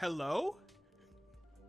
Hello?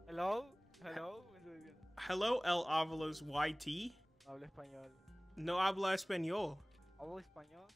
Hello, hello. me estoy diciendo. Hello, El Avalos YT? Hablo español. No habla español. Hablo español.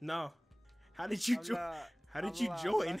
No. How did you join? How did you join?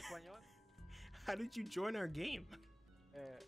How did you join our game? Eh,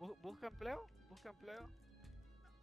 bu- ¿Busca empleo? ¿Busca empleo?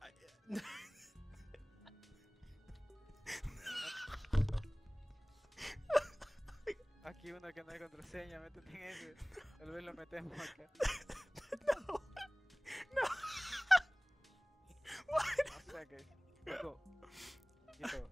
I- Aquí uno que no hay contraseña, métete en ese. Tal vez lo metemos acá. no. No. Loco. Quito.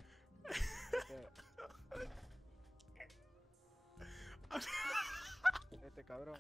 Este, cabrón.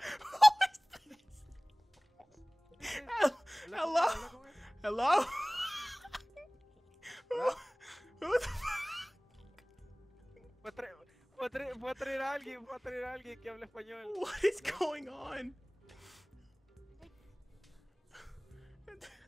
Hello? Hello? Fue a traer- a alguien, fue a traer a alguien que hable español. What is going on?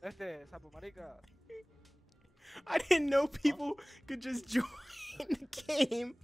Este, sapo marica. I didn't know people could just join the game.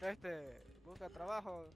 Este, busca trabajo.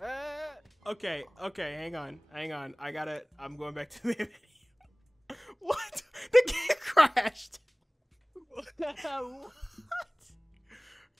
Eh, Okay, okay, hang on, hang on. I gotta. I'm going back to the video. What? The game crashed. what?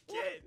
Get,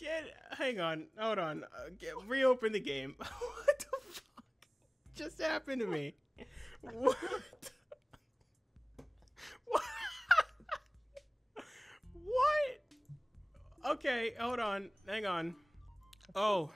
get. Hang on, hold on. Uh, get, reopen the game. what the fuck just happened to me? What? what? what? Okay, hold on. Hang on. Oh.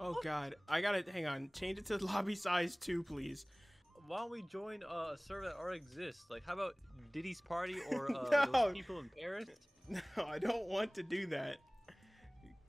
Oh god. I gotta hang on. Change it to lobby size two, please. Why don't we join uh, a server that already exists? Like, how about Diddy's Party or uh, No. those people in Paris? No, I don't want to do that.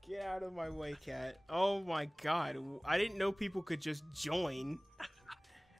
Get out of my way, cat. Oh my god. I didn't know people could just join.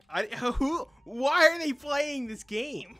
I who why are they playing this game?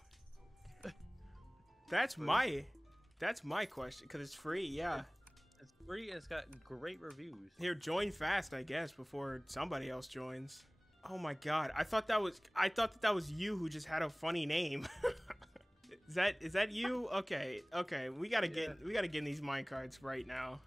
That's my that's my question cuz it's free. Yeah. It's free and it's got great reviews. Here, join fast, I guess, before somebody else joins. Oh my god, I thought that was I thought that that was you who just had a funny name. is that is that you? Okay, okay, we gotta get we gotta get in these mine cards right now.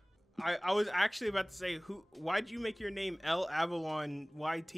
I I was actually about to say who why'd you make your name L Avalon YT?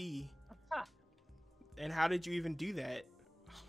and how did you even do that?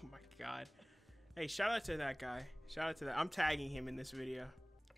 Oh my god. Hey, shout out to that guy. Shout out to that. I'm tagging him in this video.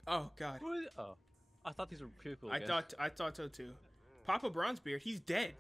Oh god. Who is? Oh, I thought these were people. I again. thought I thought so too. Papa Bronzebeard, he's dead.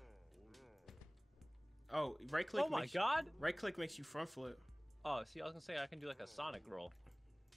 Oh, right click. Oh my makes, god! Right click makes you front flip. Oh, see, I was gonna say I can do like a Sonic roll.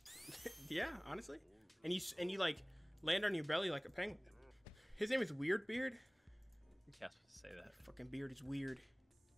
yeah, honestly. And you and you like land on your belly like a penguin. His name is Weird Beard. Yeah, I was supposed to say that. Fucking beard is weird.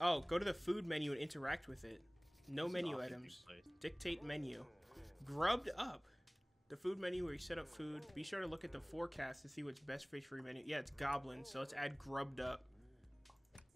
Oh, go to the food menu and interact with it. No This menu items. Dictate menu. Grubbed up. The food menu where you set up food. Be sure to look at the forecast to see what's best fish for your menu. Yeah, it's goblin, so let's add grubbed up.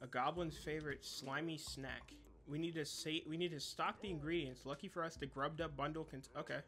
A goblin's favorite slimy snack. We need to say we need to stock the ingredients. Lucky for us, the grubbed up bundle can. Okay.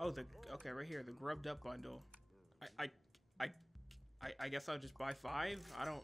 Oh, the okay right here, the grubbed up bundle. I I I I, I guess I'll just buy five. I don't.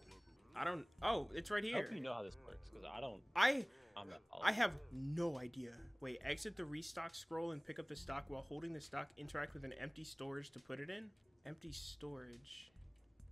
I don't. Oh, it's right here. I here. hope you know how this works because I don't. I I'm not. I have no idea. Wait, exit the restock scroll and pick up the stock while holding the stock. Interact with an empty storage to put it in. Empty storage.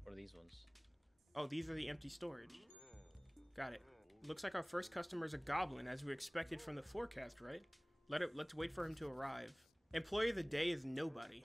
What are these ones? Oh, these are the empty storage. Got it. Looks like our first customer is a goblin, as we expected from the forecast, right? Let it. Let's wait for him to arrive. Employee of the day is nobody.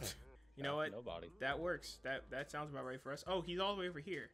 you know what? Nobody. That works. That that sounds about right for us. Oh, he's all the way over here.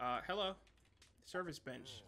Uh, hello. Service bench.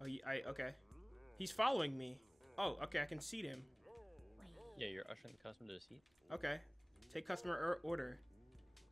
Oh, he, I okay. He's following me. Oh, okay. I can seat him. Yeah, you're ushering the customer to the seat. Okay. Take customer er- order.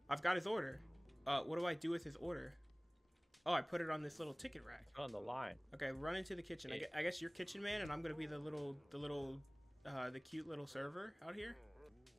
I've got his order. Uh, what do I do with his order? Oh, I put it on this little ticket rack. On the line. Okay, run into the kitchen. I Yeah. gue- I guess you're kitchen man, and I'm gonna be the little, the little, uh, the cute little server out here.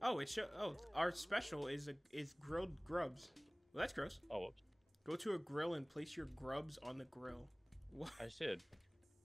Oh, it show. Oh, our special is a is grilled grubs. Well, that's gross. Oh, whoops. Go to a grill and place your grubs on the grill. What? I did.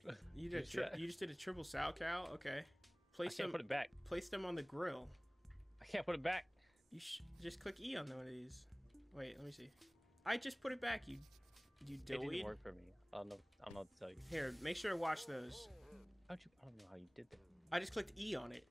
You did a Just tri- you just did a triple Salchow. Okay. I Place can't them. put it back. Place them on the grill. I can't put it back. You sh- just click E on one of these. Wait, let me see. I just put it back. You, you It didn't work for me. I don't know. I don't know what to tell you. Here, make sure to watch those. How'd you? I don't know how you did that. I just clicked E on it.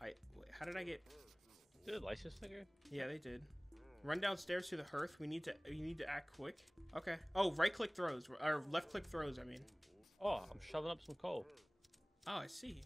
I. Wait, how did I get? Did license figure? Yeah, they did. Run downstairs to the hearth. We need to. You need to act quick. Okay. Oh, right click throws or left click throws. I mean. Oh, I'm shoving up some coal. Oh, I see.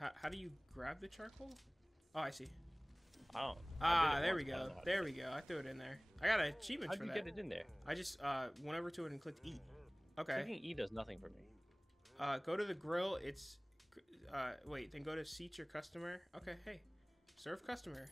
How, how do you grab the charcoal? Oh, I see. I don't. Ah, it there we go. don't know how to There we go. I threw it in there. I got an achievement How'd for you get it in there? I just uh went over to it and clicked eat. Okay. Clicking E does nothing for me. Uh, go to the grill. It's, uh, wait. Then go to seat your customer. Okay. Hey, serve customer.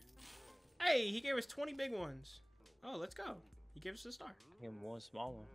Hey, he gave us 20 big ones. Oh, let's go. He gave us a star. Give him one small one.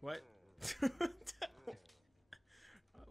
What?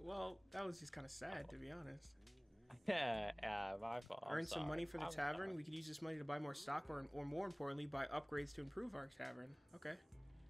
well, that was just kind of sad, to be honest. Yeah, yeah, my fault. Earn some money for the I'm tavern. sorry. We could use this money to buy more stock, or, or more importantly, buy upgrades to improve our tavern. Okay.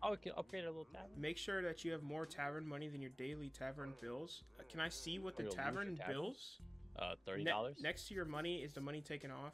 Oh, we can upgrade our little tavern. Make sure that you have more tavern money than your daily tavern bills. Uh, can I see what the Or you'll lose your tavern tavern. bills? Uh, thirty Ne- dollars. next to your money is the money taken off.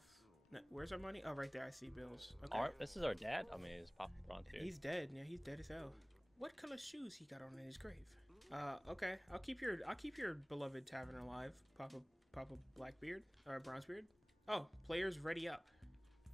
Ne- Where's our money? Oh, right there. I see bills. Okay. Right, this is our dad. I mean, it's Papa here. He's dead. Yeah, he's dead as hell. What color shoes he got on in his grave? Uh, okay. I'll keep your I'll keep your beloved tavern alive, Papa Papa Blackbeard or Bronzebeard. Oh, players ready up.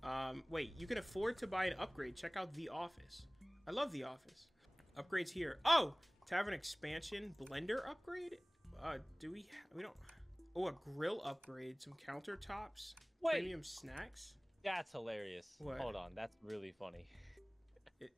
Um, wait, you can afford to buy an upgrade. Check out The Office. I love The Office. Upgrades here. Oh, tavern expansion blender upgrade. Uh, do we we don't? Oh, a grill upgrade, some countertops, Wait, premium snacks. that's hilarious. What? Hold on, that's really funny. It,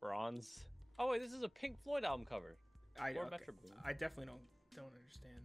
Bronze. Oh wait, this is a Pink Floyd album cover. I Or okay. Metro Boomin. I definitely don't don't understand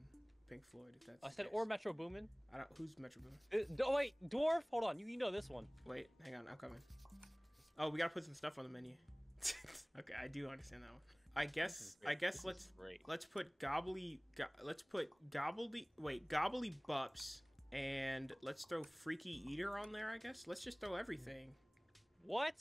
Pink Floyd. If that's I said or Metro Boomin. I don't. Who's Metro Boomin? Uh, Oh wait, Dwarf. Hold on, you, you know this one. Wait, hang on. I'm coming. Oh, we gotta put some stuff on the menu. okay, I do understand that one. I guess. I guess let's let's put gobbly. Go, let's put gobbly. Wait, gobbly bups, and let's throw freaky eater on there. I guess. Let's just throw everything. What?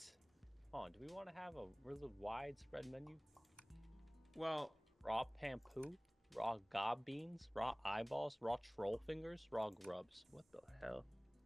Hold on, do we want to have a really widespread menu? Well, Raw pampoo, raw gob beans, raw eyeballs, raw troll fingers, raw grubs. What the hell?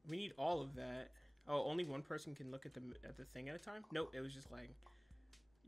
we need all of that. Oh, only one person can look at the at the thing at a time. Nope, it was just like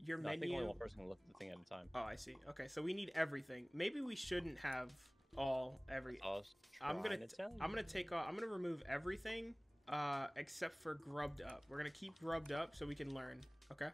your No, I think menu. only one person can look at the thing at a time. Oh, I see. Okay, so we need everything. Maybe we shouldn't have all every. I was I'm gonna to I'm gonna take off. I'm gonna remove everything, uh, except for grubbed up. We're gonna keep grubbed up so we can learn. Okay.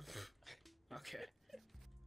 okay.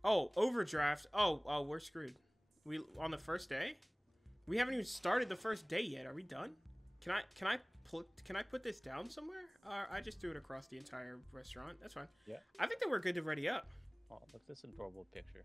Oh, overdraft. Oh, oh, we're screwed. We on the first day. We haven't even started the first day yet. Are we done? Can I can I put can I put this down somewhere? Uh, I just threw it across the entire restaurant. That's fine. Yeah. I think that we're good to ready up. Oh, look at this adorable picture.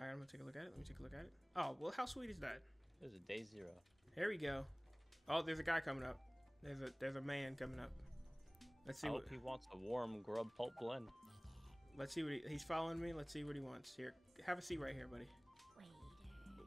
All right, I'm gonna take a look at it. Let me take a look at it. Oh, well, how sweet is that? This a day zero. Here we go. Oh, there's a guy coming up. There's a there's a man coming up. Let's see I what he wants a warm grub pulp blend. let's see what he, he's following me. Let's see what he wants. Here, have a seat right here, buddy.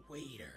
Waiter. Waiter.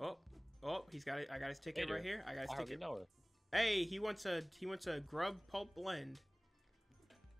Oh, oh, he's got it. I got his ticket Waiter. right here. I got his I hardly ticket. know her. Hey, he wants a he wants a grub pulp blend.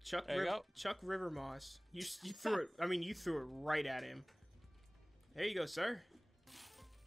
Chuck There you Riv- go. Chuck River Moss. You you threw it. I mean, you threw it right at him. There you go, sir.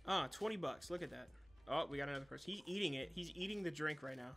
Ah, 20 bucks. Look at that. Oh, we got another person. He's eating it. He's eating the drink right now.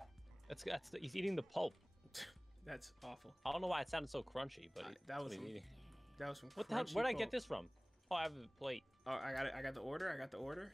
That's that's the, he's eating the pulp. That's awful. I don't know why it sounded so crunchy, but Uh, that was what he's some. That was from. What the hell? Where'd I get this from? Oh, I have a plate. Oh, I got it. I got the order. I got the order.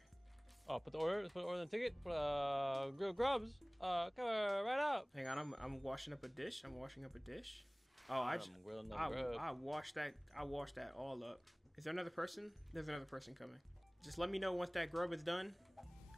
Oh, put the order, put the order in the ticket. Put uh, grill grubs. Uh, come right up. Hang on. I'm I'm washing up a dish. I'm washing up a dish. Oh, I just I. I washed that. I washed that all up. Is there another person? There's another person coming. Just let me know once that grub is done.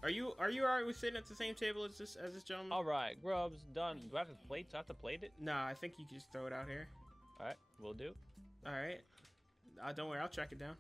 Are you Are you alright with sitting at the same table as this as this gentleman? All right, grubs done. Do I have to plate? Do I have to plate it? Nah, I think you can just throw it out here. All right, we'll do. All right. Uh, don't worry, I'll track it down.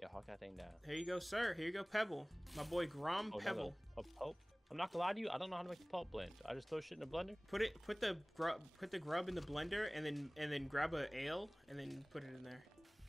Yeah, hawk that thing down. Here you go, sir. Here you go, Pebble. My boy Grom Oh, Pebble. no, A pulp. I'm not gonna lie to you. I don't know how to make the pulp blend. I just throw shit in a blender. Put it. Put the grub. Put the grub in the blender, and then and then grab a ale, and then put it in there.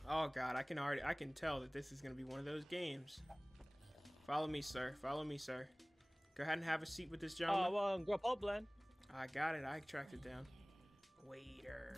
Oh God, I can already. I can tell that this is gonna be one of those games. Follow me, sir. Follow me, sir. Go ahead and have a seat with this gentleman. Oh, well, grub pulp blend. I got it. I tracked it down. Waiter.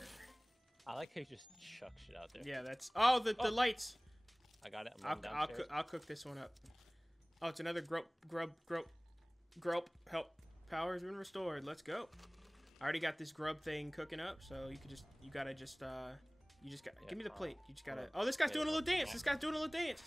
I like how you just chuck shit out there. Yeah, that's. Oh, the, the Oh. lights. I got it. I'll, I'll, cook, I'll cook this one up. Oh, it's another grub, grub, grub, grub. Help. Power has been restored. Let's go. I already got this grub thing cooking up, so you could just, you gotta just, uh, you just got. Yeah, give me the uh, plate. You just gotta. uh, Oh, this guy's yeah, doing a little uh, dance. This guy's doing a little dance.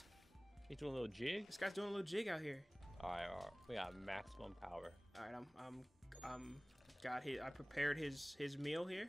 He's doing a little jig. This guy's doing a little jig out here. All right, all right. We got maximum power. All right, I'm, I'm, I'm got his. I prepared his his meal here.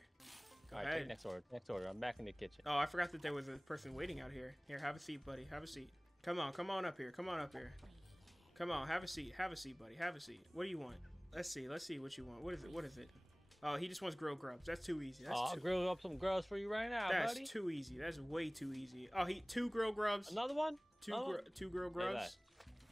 Go All right, ahead. next order. Next order. I'm back in the kitchen. Oh, I forgot that there was a person waiting out here. Here, have a seat, buddy. Have a seat. Come on, come on up here. Come on up here. Come on, have a seat. Have a seat, buddy. Have a seat. What do you want? Let's see. Let's see what you want. What is it? What is it? Oh, he just wants grilled grubs. That's too easy. That's Oh, I'll too. grill up some grubs for you right now, That's buddy. too easy. That's way too easy. Oh, he two grilled grubs. Another one? Two another gr- two grilled grubs.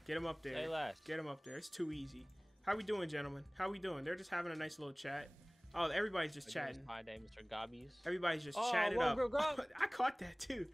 Get him up there. Get him up there. It's too easy. How we doing, gentlemen? How we doing? They're just having a nice little chat. Oh, everybody's just Again, chatting. it's My day, Mr. Gobbies. Everybody's just Oh, chatting one up. grilled grub. I caught that too.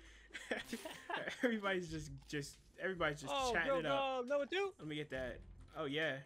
everybody's just just everybody's just oh, chatting grill it up. No, number two. Let me get that. Oh yeah.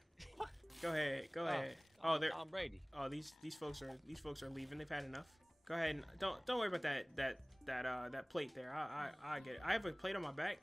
Go ahead. Go Oh, ahead. Oh, they're Tom Brady. oh these these folks are these folks are leaving. They've had enough. Go ahead and don't don't worry about that that that uh that plate there. I I I get it. I have a plate on my back.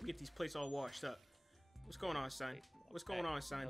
We get these plates all washed up. What's going on, son? What's going on, son?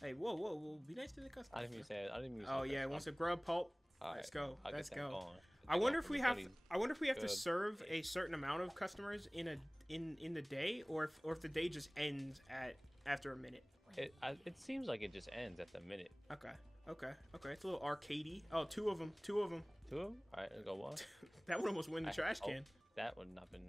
What else do you want? Hey, whoa, whoa, whoa! Be nice to the customer. I didn't even say it. I didn't even. Oh yeah, that. wants a grub pulp. All Let's right, go. I'll Let's go. I wonder if we have. I wonder if we have to serve a certain amount of customers in a in in the day, or if or if the day just ends at after a minute. It, I, it seems like it just ends at the minute. Okay. Okay. Okay. It's a little arcadey. Oh, two of them. Two of them. Two of them? All right, let's go one. That would almost win the I- trash oh. can. That would not have been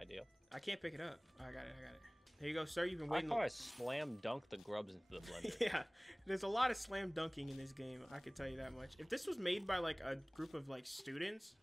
ideal. I can't pick it up. I got it. I got it. Here you go, sir. You've been waiting. I thought I slam dunked the grubs into the blender. yeah, there's a lot of slam dunking in this game. I can tell you that much. If this was made by like a group of like students,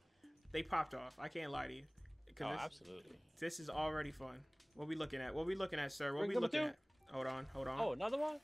they popped off. I can't lie to you. oh, Because this, absolutely. this is already fun. What we looking at? What we looking at, sir? What Ring we looking two. at? Hold on, hold on. Oh, another one?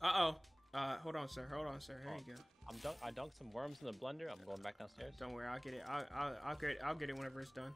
Uh oh. Uh, hold on, sir. Hold on, sir. There Oh. you go. I'm dunk. I dunked some worms in the blender. I'm going back downstairs. Don't worry, I'll get it. I'll, I'll, I'll get it. I'll get it whenever it's done.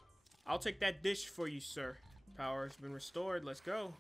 I'll take that dish for you, sir. Power has been restored. Let's go.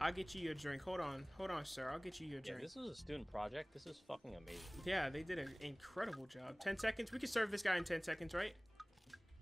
I'll get you your drink. Hold on, hold on, sir. I'll get you your drink. Yeah, this was a student project. This is fucking amazing. Yeah, they did an incredible job. Ten seconds. We can serve this guy in ten seconds, right?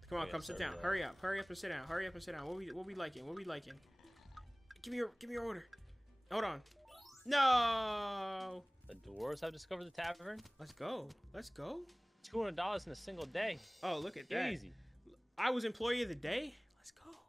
Come on, yeah, come sit down. that. Hurry up, hurry up and sit down. Hurry up and sit down. What we what we liking? What we liking? Give me your give me your order. Hold on. No. The dwarves have discovered the tavern. Let's go. Let's go. Two hundred dollars in a single day. Oh, look at that. Easy. I was employee of the day.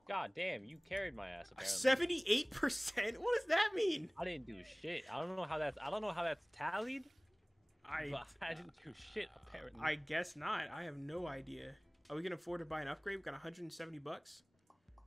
God damn, you carried my ass. Apparently. Seventy-eight percent. What does that mean? I didn't do shit. I don't know how that's. I don't know how that's tallied. I I didn't do shit. Apparently. I guess not. I have no idea. Are we gonna afford to buy an upgrade? We got 170 bucks.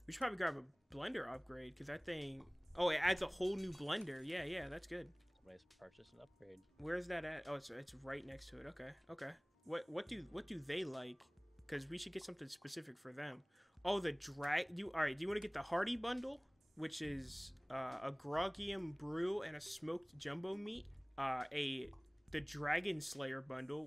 We should probably grab a blender upgrade because that thing. Oh, it adds a whole new blender. Yeah, yeah, that's good. Somebody's purchased an upgrade. Where's that at? Oh, it's it's right next to it. Okay, okay. What what do what do they like? Because we should get something specific for them. Oh, the drag. You all right? Do you want to get the Hardy bundle, which is uh, a Grogium brew and a smoked jumbo meat? Uh, a the Dragon Slayer bundle,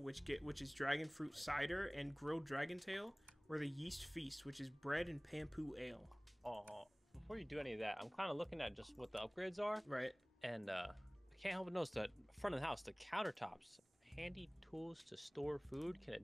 which get which is dragon fruit cider and grilled dragon tail, or the Yeast Feast, which is bread and pampu ale. Oh, before you do any of that, I'm kind of looking at just what the upgrades are, Right. and uh, I can't help but notice that front of the house, the countertops, handy tools to store food can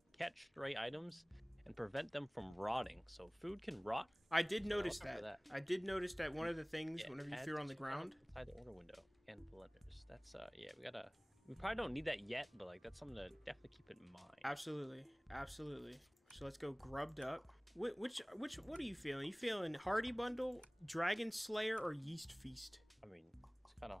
catch stray items and prevent them from rotting. So food can rot. I did notice that. that. I did notice that one of the things Yeah, whenever you threw it on the ground. inside the order window and blenders. That's uh, yeah, we gotta. We probably don't need that yet, but like that's something to definitely keep in mind. Absolutely, absolutely. So let's go grubbed up. Which, which, which, what are you feeling? You feeling Hardy Bundle, Dragon Slayer, or Yeast Feast? I mean, it's kind of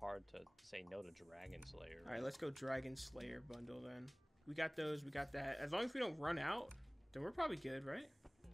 hard to say no to Dragon Slayer. All right, let's go Dragon Slayer bundle then. We got those. We got that. As long as we don't run out, then we're probably good, right?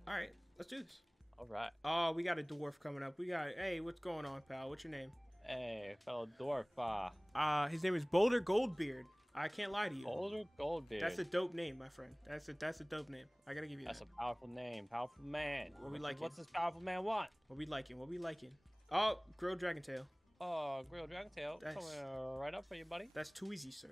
All right, let's do this. All right. Oh, we got a dwarf coming up. We got. Hey, what's going on, pal? What's your name? Hey, fellow dwarf. Uh, Uh, his name is Boulder Goldbeard. I can't lie to you. Boulder Goldbeard. That's a dope name, my friend. That's a that's a dope name. I gotta give you That's that. That's a powerful name, powerful man. What we like? What's this powerful man want? What we liking? What we liking? Oh, grilled dragon tail. Oh, grilled dragon tail. That's- Coming uh, right up for you, buddy. That's too easy, sir.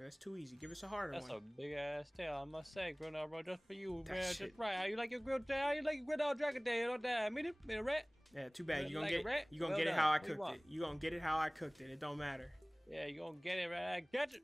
That's too easy. Give us a harder That's one. That's a big ass tail, I must say. Grilled out, bro, just for you, That man. Just right. How you like your grilled tail? How you like your grilled out dragon tail? Don't die. Medium, medium red. Yeah, too bad. You gonna like get rat? you gonna Well get it how I cooked it. You gonna get it how I cooked it. It don't matter. Yeah, you gonna get it right. Catch it.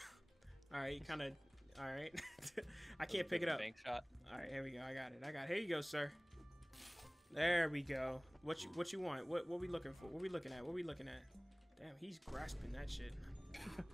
All right, you kind of. All right. I can't pick it up. Bank shot. All right, here we go. I got it. I got. It. Here you go, sir. There we go. What you what you want? What what we looking for? What we looking at? What we looking at? Damn, he's grasping that shit.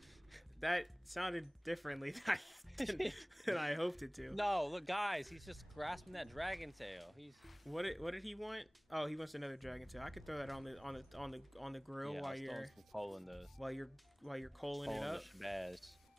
that sounded differently than, than I hoped it to. No, look, guys, he's just grasping that dragon tail. He's What did what did he want? Oh, he wants another dragon tail. I could throw that on the on the on the on the grill yeah, while I you're in the while you're while you're coaling it up.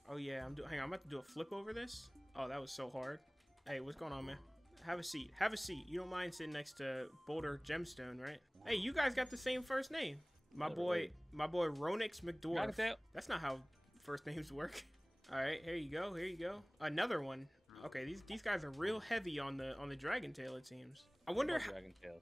Oh yeah, I'm doing. Hang on, I'm about to do a flip over this. Oh, that was so hard. Hey, what's going on, man? Have a seat. Have a seat. You don't mind sitting next to Boulder Gemstone, right? Hey, you guys got the same first name. My boy, my boy Ronix McDorf. Dragontail. That's not how first names work. All right, here you go. Here you go. Another one. Okay, these these guys are real heavy on the on the Dragon Tail. It seems. I wonder. H-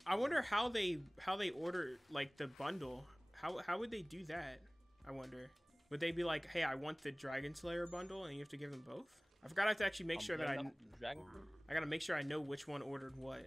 I wonder how they how they order like the bundle. How how would they do that? I wonder. Would they be like, hey, I want the Dragon Slayer bundle, and you have to give them both? I forgot I have to actually make Um, sure that I Dragon. I gotta make sure I know which one ordered what,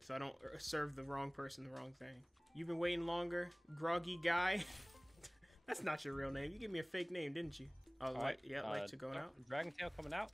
so I don't uh, serve the wrong person the wrong thing. You've been waiting longer, groggy guy. That's not your real name. You gave me a fake name, didn't you? Oh, All light, right, yeah, uh, lights are going out. Dragontail coming out.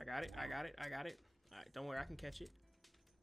I got it. I got it. I got it. All right, don't worry, I can catch it.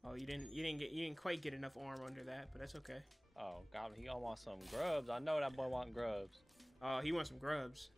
Oh, you didn't. You didn't get. You didn't quite get enough arm under that, but that's okay. Oh God, he gonna want some grubs. I know that boy want grubs. Oh, he wants some grubs.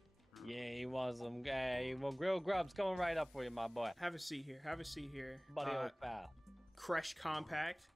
Yeah, he wants some. Hey, well, Grill grubs coming right up for you, my boy. Have a seat here. Have a seat here. Buddy, Uh, old pal. Crush Compact.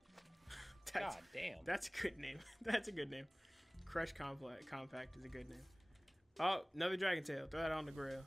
That's God damn. that's a good name. that's a good name. Crush Compact Compact is a good name. Oh, another Dragon Tail. Throw that on the grill.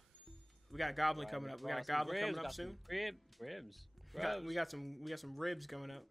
We got a Goblin Right, coming up. We got a Goblin ribs, coming up soon. Rib, ribs. We got, we got some we got some ribs coming up.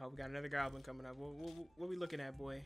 Oh, we got another Goblin coming up. What, what, what we looking at, boy?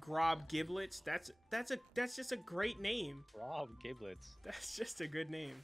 Grob Giblets. That's that's a that's just a great name. Grob Giblets. That's just a good name.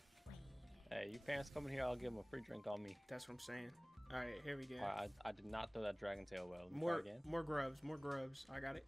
Hey, you parents coming here, I'll give them a free drink on me. That's what I'm saying. All right, here we go. Right, I, I did not throw that dragon tail well. Let me try More again. more grubs, more grubs. I got it.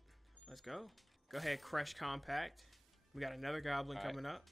Let's go. Go ahead, Crush Compact. We got another Goblin right. coming up.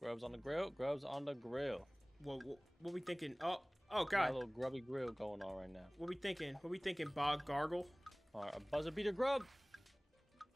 Grubs on the grill. Grubs on the grill. What, what what we thinking? Oh oh Got a little grubby grill going on right now. What we thinking? What we thinking? Bog Gargle. All right, a buzzer beater grub.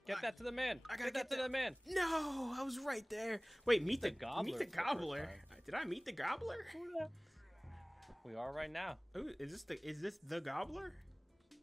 Get I- that to the man. I gotta get get that to the man. No, I was right there. Wait, meet the, The gobbler Meet the for the gobbler. Did I meet the gobbler? We are right now. Ooh, is this the is this the gobbler?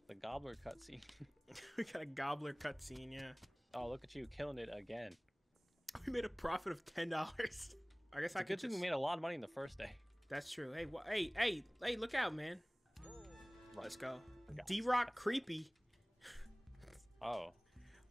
The gobbler cutscene. we got a gobbler cutscene. Yeah, oh, look at you killing it again. we made a profit of ten dollars. I guess It's I could good thing just. we made a lot of money in the first day. That's true. Hey, hey, hey, hey! Look out, man. Right. Let's go. D Rock creepy. Oh,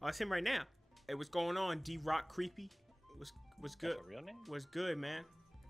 Oh, it's him right now. Hey, what's going on? D Rock creepy. Was was that's good. your real name? Was good, man.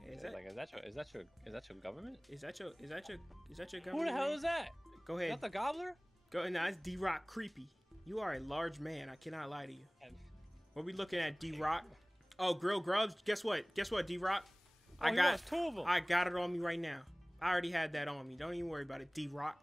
Is that like is that your is that your is that your government? is that your is that your is that your government? Who the hell name? is that? Go Is ahead. that the gobbler? Go. Nah, it's D Rock creepy. You are a large man. I cannot lie to you. What we looking at, D Rock? Oh, Grill Grubs. Guess what? Guess what, D Rock? Oh, I got two of them. I got it on me right now. I already had that on me. Don't even worry about it, D Rock.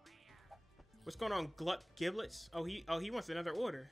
What's going on, Glut Giblets? Oh, he oh he wants another order.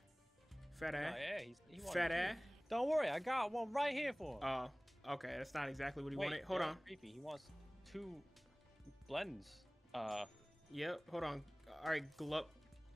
Fat Oh, ass. yeah, he's, he Fat ass. Don't worry, I got one right here for him. Oh, okay. That's not exactly what he Wait, wanted. Hold on. Creepy. He wants two blends. Uh, Yep. Hold on. All right, Glut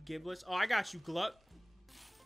Giblets. Oh, I got you, Glut.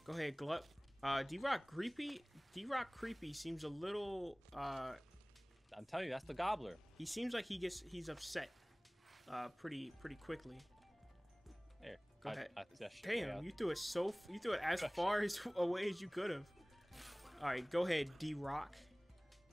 Go ahead, Glut. Uh, D Rock Creepy. D Rock Creepy seems a little. Uh, I'm telling you, that's the gobbler. he seems like he gets he's upset. Uh, pretty pretty quickly. Go ahead. I, shit Damn, you threw it so f- you threw it as far as away as you could have. All right, go ahead, D Rock.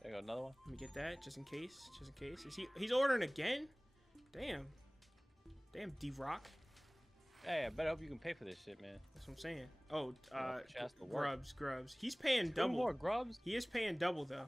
There you go, another one. Let me get that just in case. Just in case. Is he? He's ordering again. Damn. Damn, D Rock. Hey, I better hope you can pay for this shit, man. That's what I'm saying. Oh, uh, she has to work. Grubs, Grubs. He's paying Two double. more grubs. He is paying double though.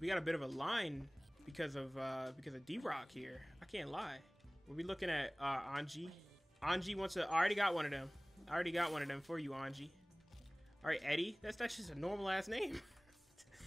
We got a bit of a line because of uh because of D Rock here. I can't lie. We'll be looking at uh Anji. Anji wants to. I already got one of them. I already got one of them for you, Anji. All right, Eddie. That's that's just a normal ass name.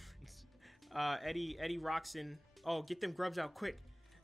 uh, Eddie Eddie Roxon. Oh, get them grubs out quick.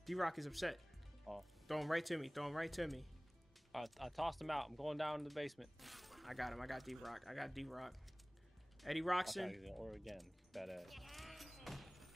D Rock is upset. Oh. Throw him right to me. Throw him right to me. I, I tossed him out. I'm going down in the basement. I got him. I got D Rock. I got D Rock. Eddie Roxon. he was gonna order again. Bad ass.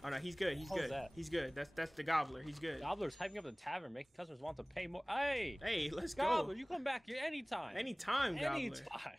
Oh no, he's good. He's good. that? He's good. That's that's the gobbler. He's good. Gobbler's hyping up the tavern, making customers want to pay more. Hey, Hey, let's Gobbler, go. you come back here anytime. Anytime, gobbler. Anytime.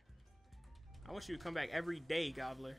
I want you to come back every day, gobbler.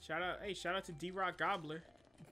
Shout out, hey, shout out to D Rock Gobbler.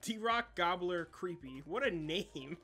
D Rock Gobbler Creepy. What a name.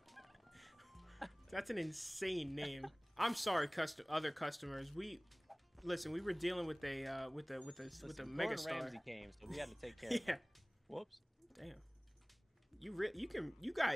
That's an insane name. I'm sorry, custom other customers. We listen. We were dealing with a uh, with a with a with a Listen, mega Gordon star. Ramsay came, so we had to take care. Yeah. Whoops. Damn. You re- you can you got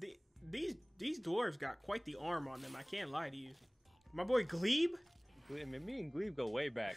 the these these dwarves got quite the arm on them. I can't lie to you. My boy Glebe, Gle- I mean, me and Glebe go way back.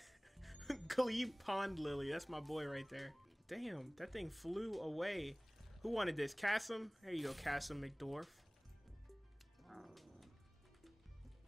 Glebe Pond Lily. That's my boy right there. Damn, that thing flew away. Who wanted this? Cassim? There you go, Cassim McDorf.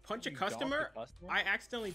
Punch a customer? customer? I accidentally,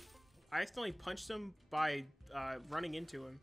I accidentally punched him by uh, running into him.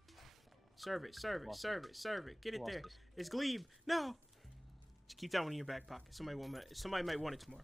Serve it, serve it, serve it, serve it. Get it there. It's Glebe. No. Just keep that one in your back pocket. Somebody it- Somebody might want it tomorrow.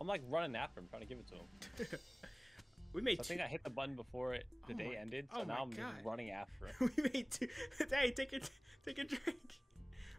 I'm like running after him, trying to give it to him. we made So I think I hit the button before it, the Oh day my- ended, so oh now I'm God. running after him. we made two. Hey, take a take a drink.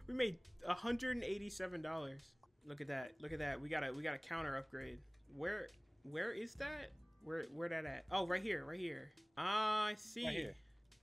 We made hundred and eighty-seven dollars. Look at that. Look at that. We got a we got a counter upgrade. Where where is that? Where where that at? Oh, right here, right here. Ah, I see. Right.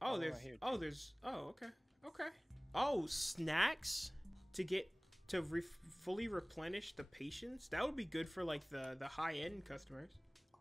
Oh, Oh, there's right here, oh there's oh okay okay. Oh, snacks to get to re- fully replenish the patience. That would be good for like the the high end customers.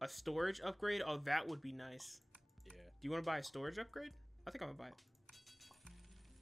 A storage upgrade. Oh, that would be nice. Yeah. Do you want to buy a storage upgrade? I think I'm gonna buy it.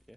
Yeah.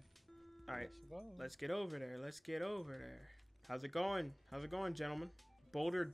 All right, Let's let's get over there. Let's get over there. How's it going? How's it going, gentlemen? Boulder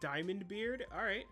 Diamond Beard. All right.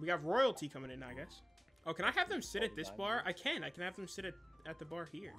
We got royalty coming in, I guess. Oh, can I have them sit at this bar? I can. I can have them sit at, at the bar here.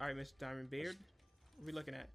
All right, Mr. Diamond Beard. What are we looking at?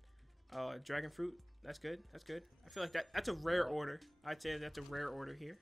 Oh, dragon fruit. That's good. That's good. I feel like that that's a rare order. I'd say that's a rare order here.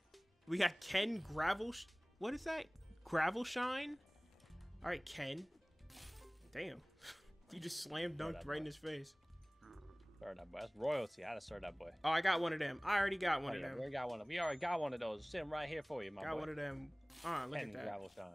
We got Ken Gravel. Sh- what is that? Gravel Shine. All right, Ken. Damn. you just slam dunked right in his face. Start that boy. That's royalty. I had to start that boy. Oh, I got one of them. I already got one Oh, of yeah, them. we already got one. Of, we already got one of those sitting right here for you, my Got boy. one of them. Ah, look Ken at that. Gravel Shine.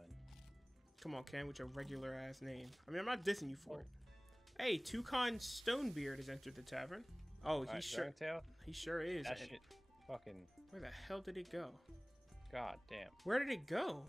Come on, Ken, with your regular ass name. I mean, I'm not dissing you for Oh. it. Hey, Toucan Stonebeard has entered the tavern. Oh, he Alright, sure Tail. he sure is. That shit. Fucking. Where the hell did it go? God damn. Where did it go?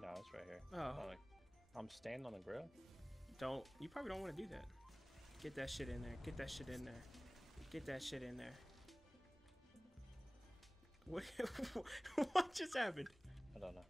No, it's right here. Oh, I'm standing on the grill. don't. You probably don't want to do that. Get that shit in there. Get that shit in there. Get that shit in there. What? what just happened? I don't know.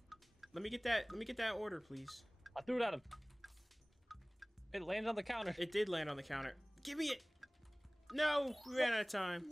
Let me get that. Let me get that order, please. I threw it at him. It landed on the counter. It did land on the counter. Give me it. No, we ran out of time.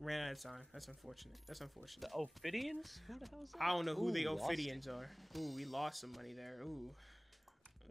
Ran out of time. That's unfortunate. That's unfortunate. The Ophidians? Who the hell is that? I don't know who Ooh, the we lost it. Ophidians are. Ooh, we lost some money there. Ooh,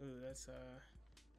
ooh, that's uh,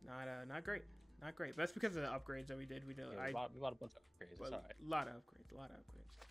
not uh, not great. Not great. But that's because of the upgrades that we did. We did. Yeah, I, we, bought, we bought a bunch of upgrades. It's alright. a lot of upgrades. A lot of upgrades.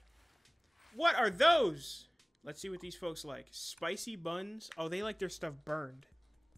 What are those? Let's see what these folks like. Spicy buns. Oh, they like their stuff burned.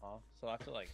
Oh, So I feel like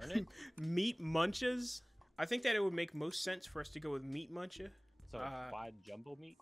burn it? Meat munches. I think that it would make most sense for us to go with meat muncha. So Uh, buy jumbo meat?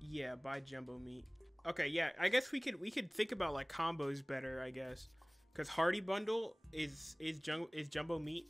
Yeah, buy jumbo meat. Okay, yeah, I guess we could we could think about like combos better, I guess, because Hardy bundle is is jum- is jumbo meat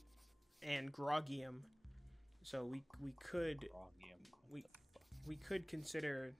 and Grogium, so we we could we we could consider.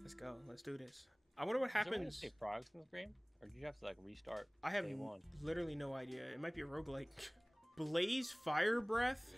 Let's go. Let's do this. I wonder what Is there a way to happens. save progress in this game? Or do you have to like restart? I have one? literally no idea. It might be a roguelike. Blaze Fire Breath.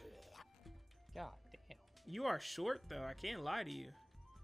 God damn. You are short though. I can't lie to you.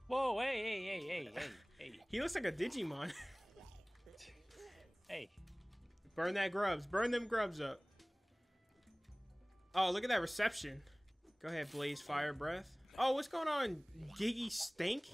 Whoa, hey, hey, hey, hey, hey, hey, He looks like a Digimon. hey. Burn that grubs. Burn them grubs up. Oh, look at that reception. Go ahead, Blaze Fire Breath. Oh, what's going on? Giggy Stink?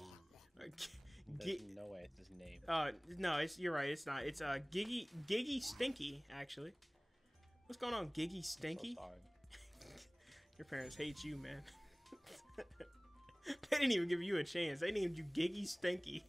G- no way it's his name. uh, no, it's you're right. It's not. It's uh, Giggy Giggy Stinky actually. What's going on, Giggy so Stinky? sorry. Your parents hate you, man. they didn't even give you a chance. They named you Giggy Stinky.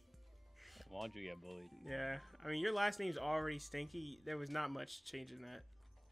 Why'd you get bullied? Yeah, I mean your last name's already Stinky. There was not much change in that.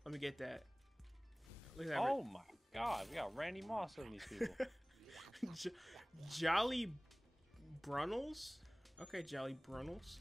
Let me get that. Look at that. Oh my god, we got Randy Moss on these people. J- Jolly Brunnels? Okay, Jolly Brunnels.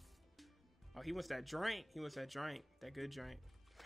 Oh, he wants that drink. He wants that drink. That good drink.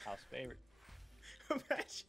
House favorite. imagine,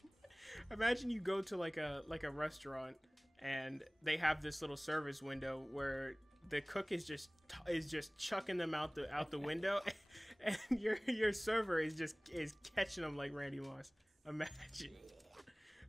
imagine you go to like a like a restaurant and they have this little service window where the cook is just is just chucking them out the out the window, and your your server is just is catching them like Randy Moss. Imagine.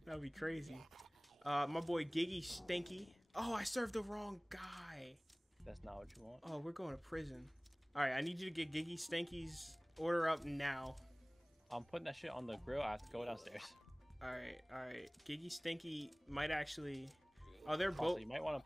That'd be crazy. Uh, my boy Giggy Stinky. Oh, I served the wrong guy. That's not what you want. Oh, we're going to prison. All right, I need you to get Giggy Stanky's order up now. I'm putting that shit on the grill. I have to go downstairs. All right, all right. Giggy Stinky might actually. Oh, they're both. you might want to.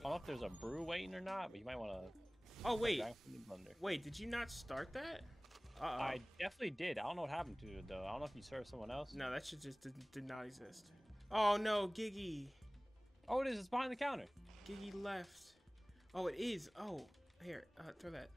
I don't know if there's a brew waiting or not, but you might want to. Oh wait, wait. Did you not start that? Uh oh. I definitely did. I don't know what happened to it though. I don't know if you served someone else. No, that should just did, did not exist. Oh no, Giggy. Oh, it is. It's behind the counter. Giggy left. Oh, it is. Oh, here, uh, throw that.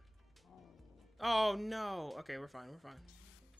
Oh no. Okay, we're fine. We're fine.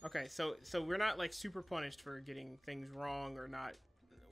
Okay, so so we're not like super punished for getting things wrong or not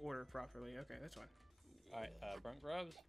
ordered properly. Okay, that's fine. All right, uh, burnt grubs.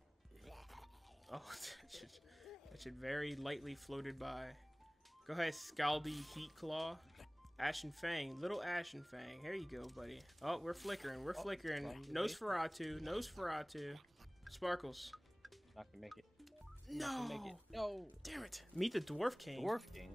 Oh, that should, that should very lightly floated by. Go ahead, Scalby Heat Claw. Ashen Fang, little Ashen Fang. Here you go, buddy. Oh, we're flickering. We're Oh, flickering. from the base. Nosferatu, Nosferatu. Sparkles. Not gonna make it. Not No. make it. No. Damn it. Meet the Dwarf King. Dwarf King.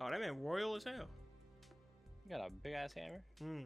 Oh, that man royal as hell. You got a big ass hammer. Hmm.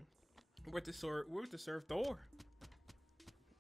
We're with the sword. We're with the serve Thor.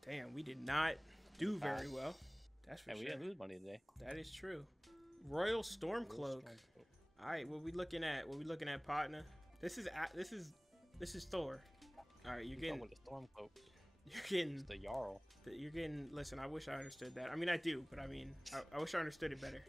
Damn, we did not do very well. That's for Hey, we didn't lose money today. That is true. Royal Storm Cloak. All right, what we looking at? What we looking at, partner? This is this is this is Thor. All right, you're getting with the storm cloak. You're getting It's the Jarl. you're getting. Listen, I wish I understood that. I mean, I do, but I mean, I, I wish I understood it better.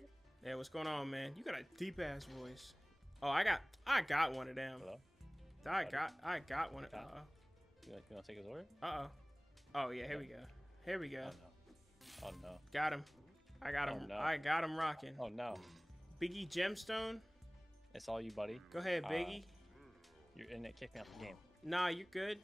Yeah, what's going on, man? You got a deep ass voice. Oh, I got I got one of them. Hello. I got I got one. Of, Uh oh. You want, you want to take his order? Uh oh. Oh yeah, here we go. Here we go. Oh no. Oh no. Got him. I got him. Oh, no. I got him rocking. Oh no. Biggie Gemstone. It's all you, buddy. Go ahead, Uh, Biggie. You're in it. Kick me out the game. Nah, you're good.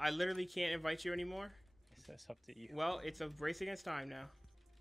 I literally can't invite you anymore. It's, up to you. Well, it's a race against time now.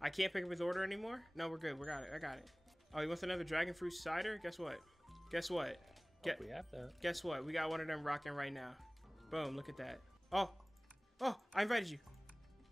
I can't pick up his order anymore. No, we're good. We got it. I got it. Oh, he wants another dragon fruit cider. Guess what? Guess what? Oh, Get Oh, we have to. guess what? We got one of them rocking right now. Boom! Look at that. Oh, oh! I invited you.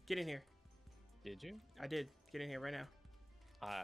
Get in here. Did you? I did. Get in here right now. I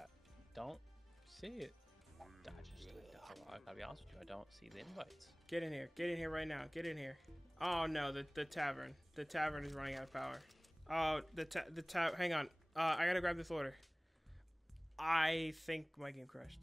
don't see it. I just, I, I gotta be honest with you. I don't see the invites. Get in here. Get in here right now. Get in here. Oh no, the the tavern. The tavern is running out of power. Oh, the ta- the ta- Hang on. Uh, I gotta grab this order. I think my game crashed.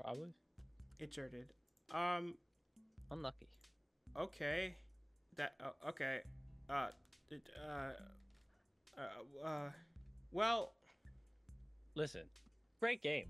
Probably. It sure did. Um. Unlucky. Okay. That. Uh, okay. Uh. it, Uh. Uh. Uh. Well, Listen, great game.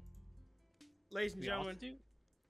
ladies and gentlemen,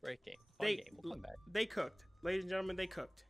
great game. Fun They- game. We'll come back. they cooked. Ladies and gentlemen, they cooked.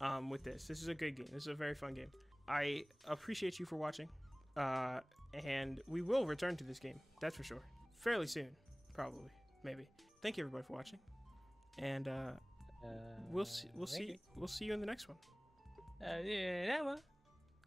Um, with this, this is a good game. This is a very fun game. I appreciate you for watching. Uh, and we will return to this game. That's for sure. Fairly soon, probably, maybe. Thank you everybody for watching. And uh, Uh, we'll see. We'll thank see. We'll see you in the next one. Uh, yeah, yeah,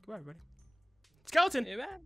Goodbye, everybody. Skeleton. yeah, man.